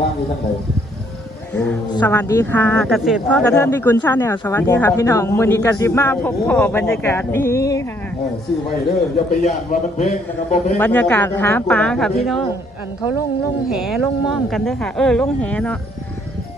ว่างอยู่ทั้งไหนเออสวัสดีค่ะ เกษตรพ่อกระเทินที่กุลชาแนลสวัสดีค่ะพี่น้องมือนี้กสิมาพบพอบรรยากาศนี้ค่ะเออซื้อไว้เด้ออย่าไปย่านว่ามันเพลงนะครับบ่เพลงบรรยากาศหาปลาค่ะพี่น้องอันเขาลงลงแหลงม่องกันด้วยค่ะ เออลงแหเนาะ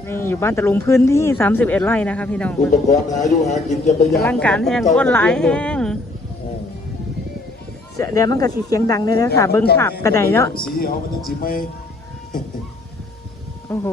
นี่อยู่บ้านตะลุงพื้นที่ 31 ไร่นะคะ พี่น้องอุปกรณ์หาอยู่หากินอย่าไปย่านร่างการแห้งก้นหลายแห้งเออเดี๋ยวมันก็สีเสียงดังเลยนะค่ะ เบิ้งภาพกระไดเนาะสีเอามันจังสิไม่โอ้โห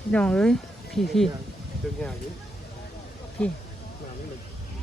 พี่น้องเอ้ยพี่พี่พี่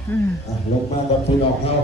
อืมอะลงมากับพี่น้องเฮา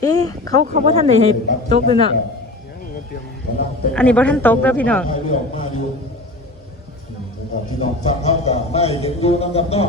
เอ๊ะเขาเขาว่าท่านไหนให้ตกเลยเนาะอันนี้บ่ทันตกเด้อพี่น้องให้เรื่องมาอยู่นะครับพี่น้องฟังเฮาก็ไม่เห็นอยู่นะครับเนาะ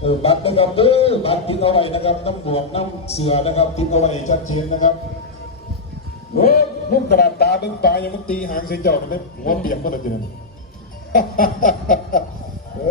เออบัตรนะครับเด้อบัตรติดเอาไว้นะครับน้ำหมวกน้ำเสือนะครับติดเอาไว้ชัดเจนนะครับโอ้ มุกกระดาษตาเบิ่งตายังมันตีหางใส่เจ้าเนี่ยหัวเปียกหมดเลยทีนั้นเอ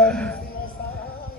อ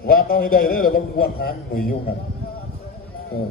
ว่าต้องให้ได้เลยเราต้องวนหางหนุ่ยยุ่งกันเออ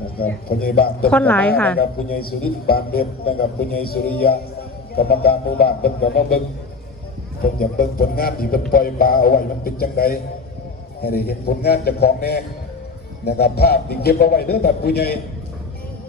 นะครับผู้ใหญ่บ้านคนหลายค่ะนะครับผู้ใหญ่สุรินทร์บานเด็นะครับผู้ใหญ่สุริยะกรรมการหมู่บ้านเพิ่นก็มาเบิ่งเพิ่นอยากเบิ่งผลงานที่เพิ่นปล่อยปลาเอาไว้มันเป็นจังไดให้ได้เห็นผลงานเจากของแน่นะครับภาพที่เก็บเอาไว้เด้อท่านผู้ใหญ่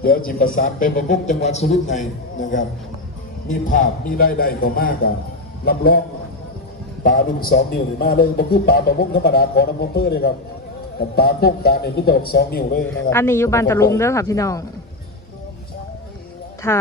เดี๋ยวจิประสานไปประมุขจังหวัดสุรินทร์ให้นะครับ มีภาพมีรายได้ก็มากอะรับรองปลารุ่นสองนิ้วนี่มาเลยบ่คือปลาประมุขธรรมดาของน้ำมันเพื่อเลยครับปลาโครงการนี่คือตกสองนิ้วเลยนะครับอันนี้อยู่บ้านตะลุงเด้อค่ะพี่น้องถ้า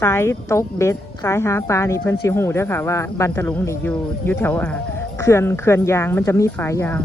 สายตกเบ็ดสายหาปลานี่เพิ่นสิหูเด้อค่ะว่าบ้านตะลุงนี่อยู่อยู่แถวอ่าเขื่อนเขื่อนยางมันจะมีฝายยาง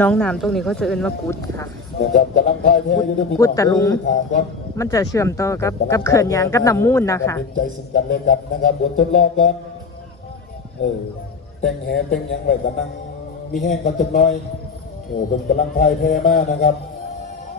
น้องน้ำตรงนี้เขาจะเอิ้นว่ากุดค่ะ นะครับกำลังพายแพ้อยู่ด้วยพี่กุดตะลุง ทางครับ มันจะเชื่อมต่อกับกับเขื่อนยางกับน้ำมูลนะคะเป็นใจสิ่งกันเลยกันนะครับเดี๋ยวทดลองกันเออแต่งแหแต่งหยังไว้ก็นั่งมีแห้งกันจักหน่อยเออเป็นกำลังพายแพ้มากนะครับ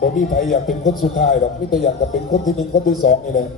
บ่มีใครอยากเป็นคนสุดท้ายหรอกมีแต่อยากจะเป็นคนที่หนึ่งคนที่สองนี่เลย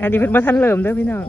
อันนี้เป็นบ่ทันเริ่มเด้อพี่น้อง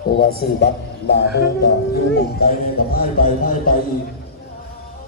เพราะว่าซื้อบัตรลาโฮกับยูหมุนไกลเนี่ยกับให้ไปให้ไปอีก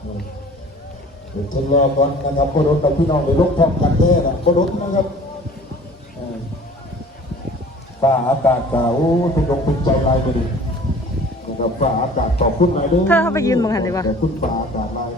อืม เดี๋ยวทดลองก่อนนะครับก็รถกับพี่น้องไปลบพร้อมกันเด้นะก็รถนะครับอืมฟ้าอากาศก็โอ้เป็นดงเป็นใจลายไปดินะครับฟ้าอากาศขอบคุณหลายเด้อเธอเข้าไปยืนมองหันดีกว่าขอบคุณฟ้าอากาศลาย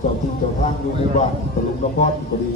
เจ้าที่เจ้าทางอยู่ในบ้านตะลุงนครก็ดี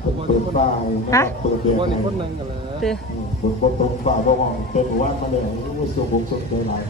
เปิดเปิดป้ายนะครับเปิดแดงว่าให้นี่คนนั่งกันเลยเด้อฝนบนตกฝ่าบ่ห้องเป็นหัวมาเลยรู้ว่าสูบงสดใจหลาย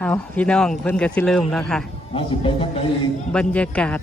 เอาพี่น้องเพิ่นก็สิเริ่มแล้วค่ะมาสิไปทั้งไหนอีกบรรยากาศ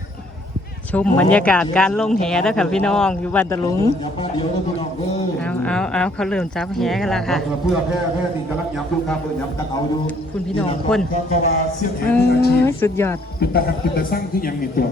ชมบรรยากาศการลงแหเด้อค่ะพี่น้องอยู่บ้านตะลุงอย่าป้าเดียวนะพี่น้องเด้อเอาเอาเอาเขาเริ่มจับแหกันแล้วค่ะเพื่อแพ้แพ้ที่กำลังยับดูครับเพื่อยับกันเอาอยู่คุณพี่น้องคนครับเพราะว่าเสียงแหเอ้งอาชีพยสุดยอดเป็นตาหักเป็นตาสร้างที่ยังมีตัว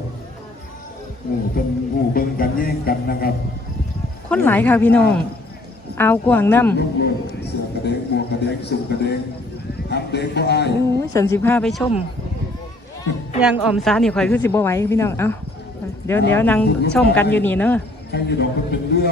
เออเป็นหูเบิ่งกันแย่งกันนะครับ คนหลายค่ะพี่น้อง เอากวางน้เสือกระเดงหมวกกระเดงสุ่มกระเดง ทำเดงก็อายำโอ้ยสันสิพาไปชมยังอ่อมสานี่ข่อยคือสิบ่ไหวพี่น้อง เอาเดี๋ยวเดี๋ยวนั่งชมกันอยู่นี่เนอะใครมีดอกเป็นเป็นเรือ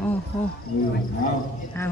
โอ้โหเออเอา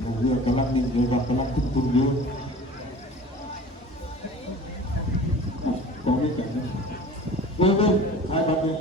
เอาเรือกำลังนิ่งเลยว่ากำลังคุ้นคุ้นอยู่อะกองนี้กันนะเริ่มเริ่มถ่ายบัตรเลย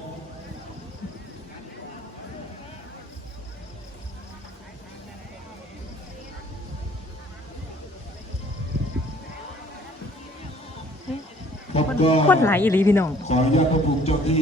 ครับก็คนหลายอีหลีพี่น้อง ขออนุญาตพระภูมิเจ้าที่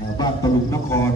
อ่าบ้านตะลุงนคร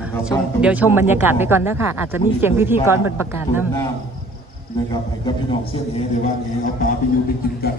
นะครับชมบ้านตะลุงเดี๋ยวชมบรรยากาศไปก่อนนะค่ะ อาจจะมีเสียงพิธีกรเปิดประกาศเปินำดน้ำนะครับให้กับพี่น้องเส้นเฮเดี๋ยวว่าเฮเอาปลาไปอยู่ไปกินกัน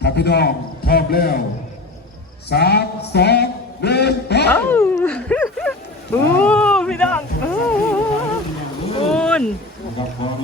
ถ้าพี่น้องพร้อมแล้วสามสองหนึ่งไป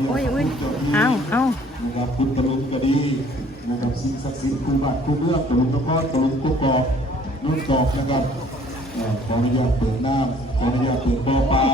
โอ้ยโอ้ยเจ้าที่เอาเอานะครับคุณตะลุงก็ดีนะครับสิ่งศักดิ์สิทธิ์คู่บ้านคู่เมืองตะลุงนครตะลุงกุ๊กกอกนุ่นกอกนะครับเอ่อขออนุญาตเปิดน้ำขออนุญาตเปิดบ่อปลา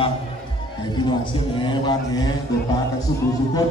ให้พี่น้องเส้นแหวานแหเดินปลากันสุขุสุขคน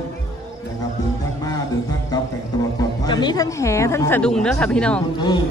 นะครับเดินทางมาเดินทางกลับแต่งตลอดปลอดภัยกับนี้ทั้งแหทั้งสะดุ้งเด้อค่ะพี่น้องเออ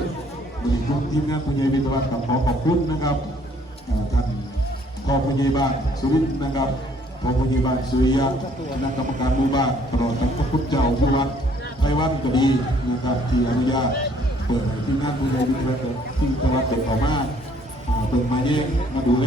วันนี้ทุกทีมงานผู้ใหญ่วิทยาวัฒน์กับขอขอบคุณนะครับเอ่อท่านกองพยาบาลสุรินทร์นะครับ กองพยาบาลสุริยะคณะกรรมการหมู่บ้านตลอดทั้งพระพุทธเจ้าผู้วัดไต้หวันก็ดีนะครับที่อนุญาตเปิดให้ที่นั่นผู้ใดที่ประเสริฐที่จังหวัดเป็นเขามากเป็นมาเย่มาดูแล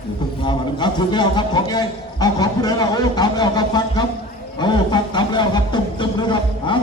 หรือเพิ่งพามาดูครับถึงแล้วครับของไงเอาของผู้ใดเราโอ้ตามแล้วครับฟังครับโอ้ฟังตามแล้วครับตึมตึมเลยครับเอา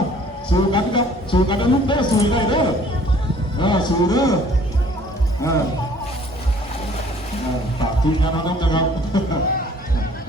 สู้กันครับสู้กันนะลูกเด้อสู้ได้เด้อเออสู้เด้อเออเอ่อฝากทีมงานน้องๆนะครับ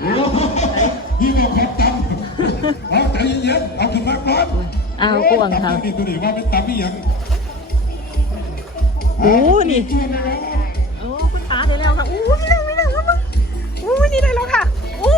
นี่เราแพ้ตำเอาใจเย็นๆเอาขึ้นมาก่อนอ้าวกวางค่ะตำนี่ตัวนี้ว่าเป็นตำนี่ยังโอ้นี่ช่วยนะครับโอ้คุณตาได้แล้วค่ะอู้ไม่ได้ไม่ได้แล้วมั้งอู้นี่ได้แล้วค่ะอู้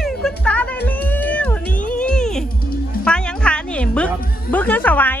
ยคุณตาได้แล้วนี่ปลายังคะนี่บึกบึกคือสวาย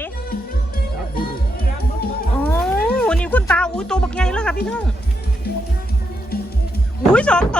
โอ้นี่คุณตาอู้ตัวบักใหญ่แล้วค่ะพี่น้องอุ้ยสองโตว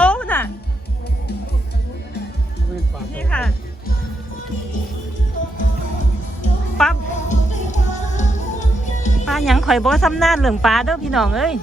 ข่อยบ่ซ้ำหน้าเหลืองปลาเด้อพี่น้องเอ้ย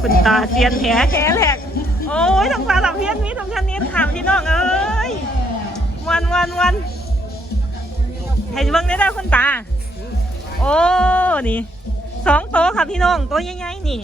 คุณตาเสียนแหแหแหลกโอ้ยทั้งปลาตะเพี้ยนมีทั้งชนิดถามพี่น้องเอ้ยวันวันวันให้เบิ่งได้ได้คุณตา โอ้นี่สองโตค่ะพี่น้องตัวใหญ่ๆนี่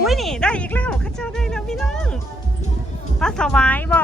อุ้ยนี่ได้อีกแล้วข้าเจ้าได้แล้วพี่น้องปลาสวายบ่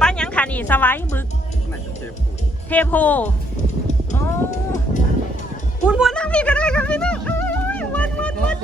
ปลาหยังค่ะนี่สวายบึกเทโพโอ้วนวนทางนี้ก็ได้ครับพี่น้องเอ้ยวนวนวน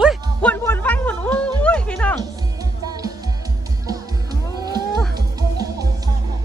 อุ้ยวนวนฟังวนอุ้ยพี่น้องโอ้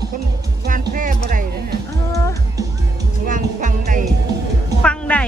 คนวานแพร่บ่ได้นะฮะเออวางฟังได้ฟังได้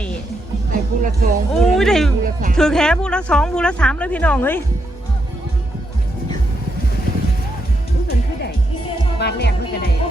ได้ผู้ละสองอุ้ยได้ผู้ละสามถือแค่ผู้ละสองผู้ละสามเลยพี่น้องเฮ้ยาทแรกเพิ่นก็ได้อะ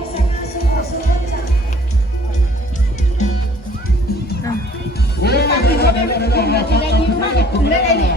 โอ้ยได้ได้ได้ได้ได้ได้ได้ที่ได้ยินมากกับคุณได้ได้เนี่ย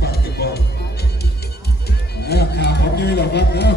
ฝากเก็บก่อนเออข่าวขอยืนหรอกครับเนาะ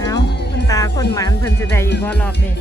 เอาคุณตาคนหมานเพิ่นจะได้อีกว่ารอบนี้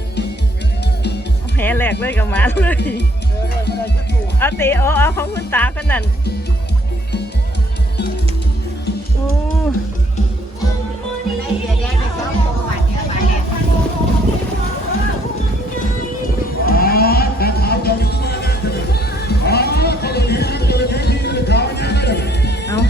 แผลแหลกเลยกับหมานเลย เอาตีเอเอาของคุณตาคนนั้น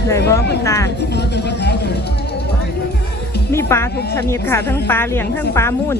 เลยบ่คุณตา มีปลาทุกชนิดค่ะ ทั้งปลาเลี้ยงทั้งปลามุ่น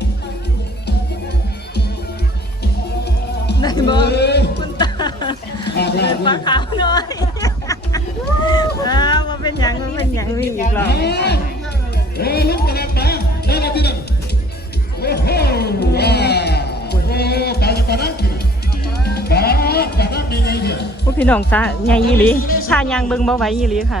นี่ยผู้พี่น้องซะใหญ่ยี่หลีชายางเบิ่งบ่ไหวยี่หลีค่ะ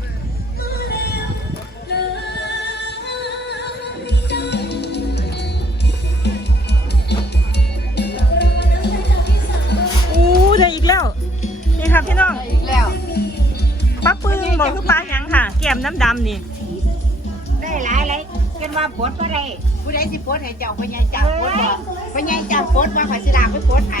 ผู้ใดสิปวดให้เจ้าพญายจังปวดบ่พญายจังปวดว่าข่อยสิลากไปปวดให้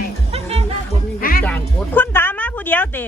ฮะคุณตามมาผู้เดียวติ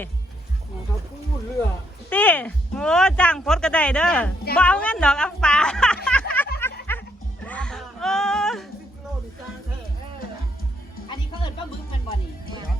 ติโอ้จ้างพดก็ได้เด้อบ่เอาเงินดอกเอาปลาโอ้อันนี้เขาเอิ้นว่าบึ้งมันบ่นี่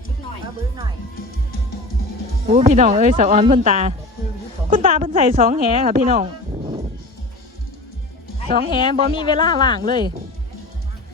บึ้งหน่อยบึ้งหน่อยโหพี่น้องเอ้ยสะออนคุณตา คุณตาเพิ่นใส่สองแหค่ะพี่น้อง สองแหบ่มีเวลาว่างเลย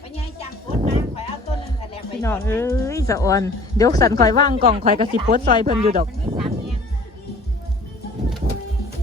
พญายจังปวดมาข่อยเอาต้นนึงกันแล้วไปพี่น้องเอ้ยสะออนเดี๋ยวสันคอยว่างกล่องคอยกระสิปดซอยเพิ่นอยู่ดอกสามเนียง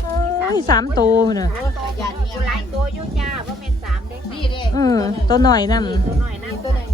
โอ้ยสามโตน่ะโอ้ขยันเนี่ยหลายตัวอยู่จ้าว่าเป็นสามเด้นี่เด้เออตัวหน่อยนำนี่ตัวหน่อยนะตัวหนึ่ง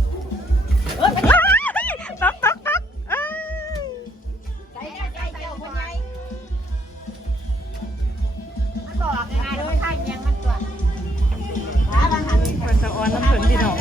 พี่น้อง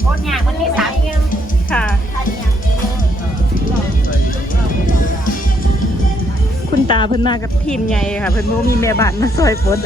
โคตรยากคนที่สามเนี่ยค่ะ คุณตาเพิ่นมากับทีมใหญ่ค่ะ เพิ่นโมมีแม่บ้านมาซอยฝน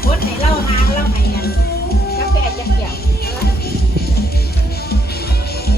โคตรให้เล่ามาเล่าให้เงินกาแฟจะเกี่ยว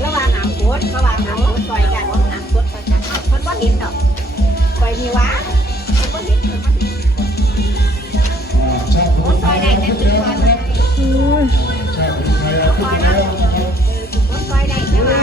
ระหว่างหามโคตรระหว่างหามโคตรซอยกันหามโคตรซอยกันคนก็เห็นดอกคอ วะคนก็เห็นคนก็เห็นชอบโคตรซอยได้แต่ตื่นก่อนเลยอุ้ยชอบใคนแล้วโคตรซอยได้แต่ว่า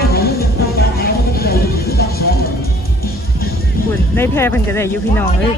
คุณในแพร่เพิ่นก็ได้อยู่พี่น้องเอ้ย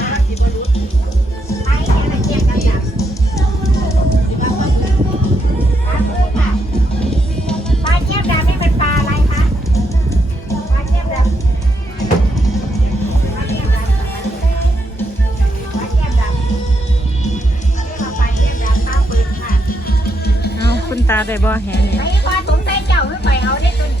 ได้บ่แหนี่ไปพอสงสัยเจ้าไปเอาได้ตัวนี้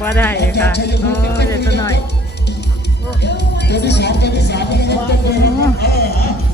บ่ได้ค่ะโอ้เดี๋ยวตัวหน่อย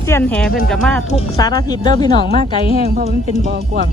เสียนแหเพิ่นก็มาทุกสารทิศเด้อพี่น้องมาไกลแห้งเพราะมันเป็นบ่อกว้าง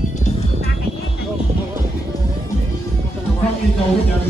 ข้างอีโต้ยัง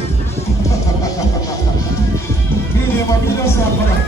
นี่เรียกว่าพี่เราสอบมาแล้ว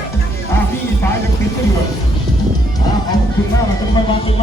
อ่าพี่ตายยังติดอยู่อ่าเอา ขึ้นหน้ามาขึ้นไปวางไปไหม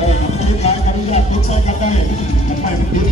เออคิดหลายกันยากทุกใช้กันได้มันไม่เป็นติด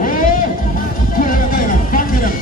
เฮ้ยช่วยกันได้นะฟังนี่นะ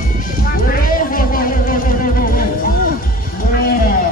เฮ้ยเฮ้ยเฮ้ยเฮ้ยเฮ้ยเฮ้ยเฮ้ย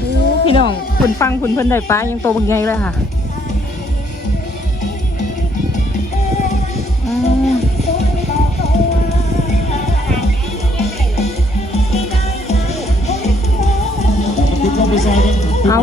โอ้พี่น้องคุณฟังคุณเพิ่นได้ป้ายังโตบักใหญ่เลยค่ะ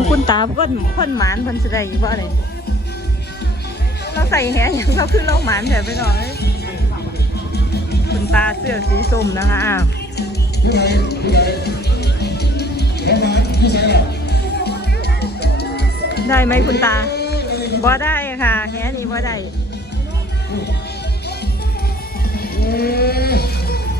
เอาคุณตาพ่นเพิ่นหมานพิ่นสด้อีกบ่เนี่ยเราใส่แฮอย่างเราขึ้นเราหมานแถมไปหน่อยคุณตาเสื้อสีส้มนะคะอ้าวได้ไหมคุณตาบ่ได้ค่ะแหนี่บ่ได้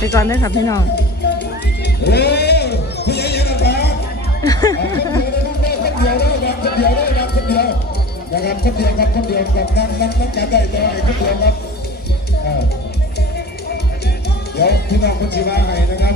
ไปก่อนด้อค่ะพี่น้องเฮ้ยผู้ใหญ่ยังนะครับคนเดียวได้คนเดียวได้คนเดียวได้นะครับคนเดียวครับคนเดียวกับนั่งนั่งนั่งกันได้แต่ไอ้คนเดียวครับเดี๋ยวพี่น้องคนชีวาให้นะครับ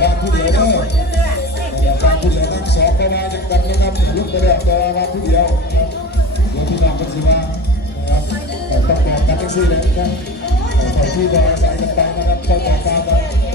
ว่าผู้เดียวเด้อบางผู้ใหญ่ทั้งสองก็มาจากกันนะครับลุกไปแล้วตัวมาผู้เดียวเดี๋ยวพี่น้องกันสิมานะครับต้องบอกกันทั้งสี่เลยนะครับ ขอที่บริษัทกันไปนะครับต้องบอกกัน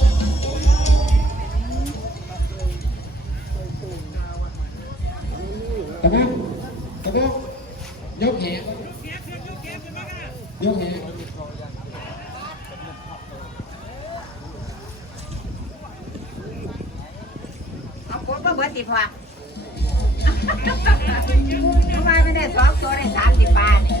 สองตัวได้สามสิบบาทเนี่ย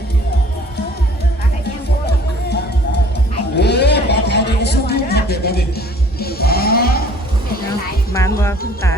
ปลาไข่แห้งพูดเออปลาขาวเด็กสู้ยุ่งครับเด็กคนนี้หมานบ่คุณตา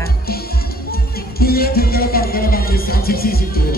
เพื่อถึงกระบังกระบังมีสามสิบสี่สิบตัว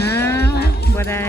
อ้าวบ่ได้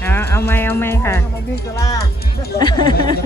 เอาเอาไหมเอาไหมค่ะ มันมีกระลา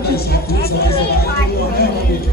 ได้สามถุงสบายสบายตัวแน่นอนดิกระลาเล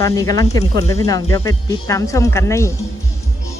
ตอนนี้กำลังเข้มข้นเลยพี่น้อง เดี๋ยวไปติดตามชมกันใน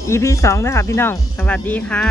EP สองนะคะพี่น้อง สวัสดีค่ะ